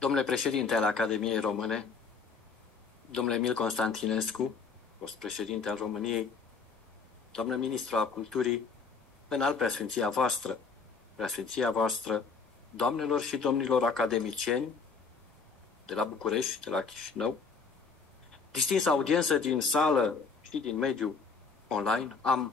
Domnule președinte al Academiei Române, domnule Emil Constantinescu, fost președinte al României, doamnă ministru a culturii, în al preasfinția voastră, preasfinția voastră, doamnelor și domnilor academicieni de la București, de la Chișinău, distinsă audiență din sală și din mediul online, am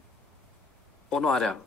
onoarea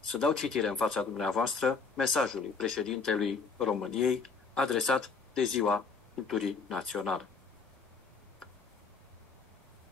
să dau citire în fața dumneavoastră mesajului președintelui României adresat de Ziua Culturii Naționale.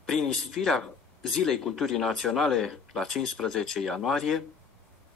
Prin instituirea Zilei Culturii Naționale la 15 ianuarie,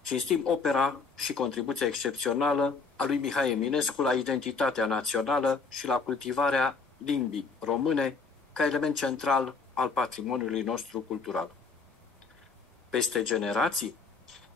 cinstim opera și contribuția excepțională a lui Mihai Eminescu la identitatea națională și la cultivarea limbii române ca element central al patrimoniului nostru cultural. Peste generații,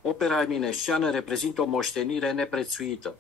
opera eminesciană reprezintă o moștenire neprețuită,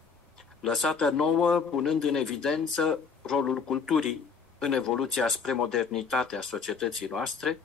lăsată nouă punând în evidență rolul culturii în evoluția spre modernitatea societății noastre,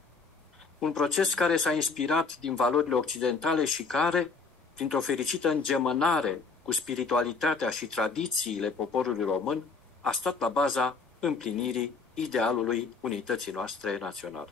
un proces care s-a inspirat din valorile occidentale și care, printr-o fericită îngemănare cu spiritualitatea și tradițiile poporului român, a stat la baza împlinirii idealului unității noastre naționale.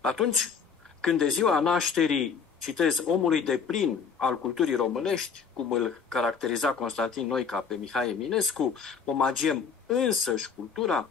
Atunci când de ziua nașterii citez, omului de plin al culturii românești, cum îl caracteriza Constantin Noica pe Mihai Eminescu, omagiem însăși cultura,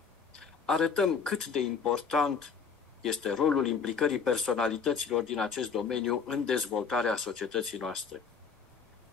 arătăm cât de important este rolul implicării personalităților din acest domeniu în dezvoltarea societății noastre.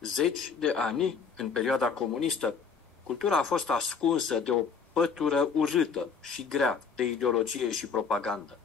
Zeci de ani, în perioada comunistă, cultura a fost ascunsă de o pătură urâtă și grea de ideologie și propagandă.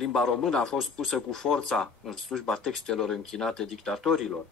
Limba română a fost pusă cu forța în slujba textelor închinate dictatorilor.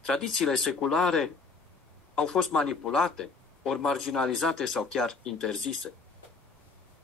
Tradițiile seculare au fost manipulate, ori marginalizate sau chiar interzise.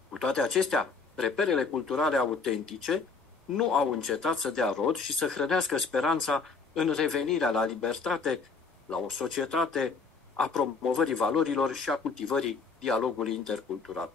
Cu toate acestea, reperele culturale autentice nu au încetat să dea rod și să hrănească speranța în revenirea la libertate, la o societate a promovării valorilor și a cultivării dialogului intercultural.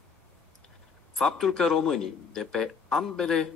Faptul că românii de pe ambele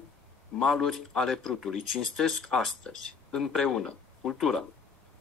maluri ale Prutului. Cinstesc astăzi, împreună, cultura,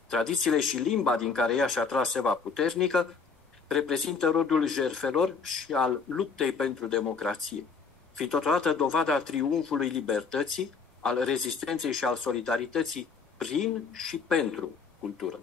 tradițiile și limba din care ea și-a tras seva puternică, reprezintă rodul jerfelor și al luptei pentru democrație, fi totodată dovada triumfului libertății, al rezistenței și al solidarității prin și pentru cultură.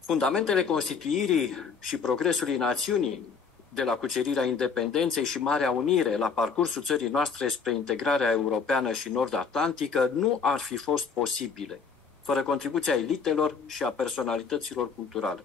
Fundamentele constituirii și progresului națiunii de la cucerirea independenței și Marea Unire la parcursul țării noastre spre integrarea europeană și nord-atlantică nu ar fi fost posibile, fără contribuția elitelor și a personalităților culturale.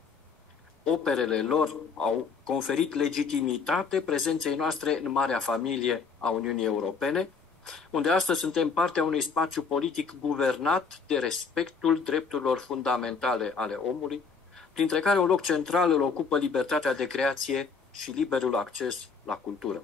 Operele lor au conferit legitimitate prezenței noastre în marea familie a Uniunii Europene, unde astăzi suntem partea unui spațiu politic guvernat de respectul drepturilor fundamentale ale omului, printre care un loc central îl ocupă libertatea de creație și liberul acces la cultură.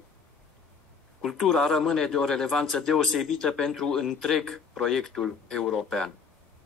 Cultura rămâne de o relevanță deosebită pentru întreg proiectul european.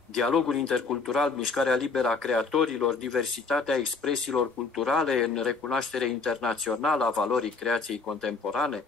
Dialogul intercultural, mișcarea liberă a creatorilor, diversitatea expresiilor culturale în recunoaștere internațională a valorii creației contemporane,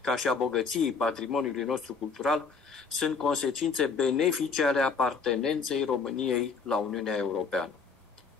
ca și a bogăției patrimoniului nostru cultural, sunt consecințe benefice ale apartenenței României la Uniunea Europeană.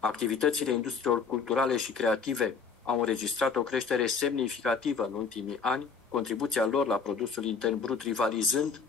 Activitățile industriilor culturale și creative au înregistrat o creștere semnificativă în ultimii ani, contribuția lor la produsul intern brut rivalizând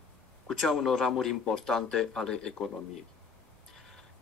cu cea unor ramuri importante ale economiei.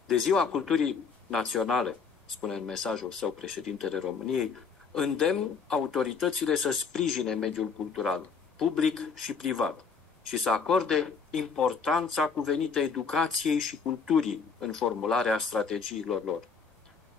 De ziua culturii naționale, spune în mesajul său președintele României, îndemn autoritățile să sprijine mediul cultural, public și privat, și să acorde importanța cuvenită educației și culturii în formularea strategiilor lor.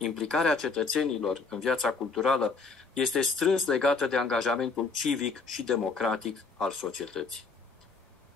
Implicarea cetățenilor în viața culturală este strâns legată de angajamentul civic și democratic al societății.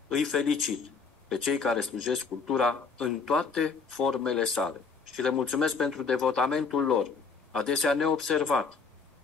Îi felicit pe cei care slujesc cultura în toate formele sale și le mulțumesc pentru devotamentul lor, adesea neobservat,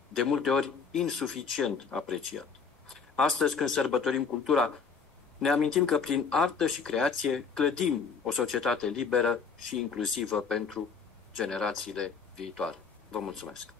de multe ori insuficient apreciat. Astăzi, când sărbătorim cultura, ne amintim că prin artă și creație clădim o societate liberă și inclusivă pentru generațiile viitoare. Vă mulțumesc!